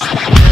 you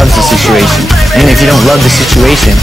loves the situation. And if you don't love the situation,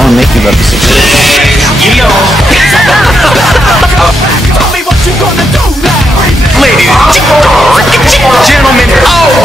I'ma make you love the situation. Ladies gentlemen, oh!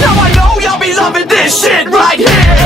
Now I know y'all be loving this shit right here!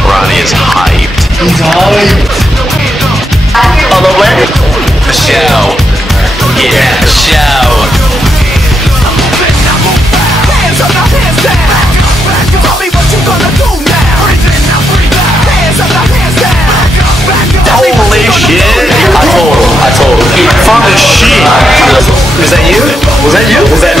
Was that you? Was that you? Was that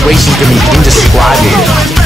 situation is going to be indescribable.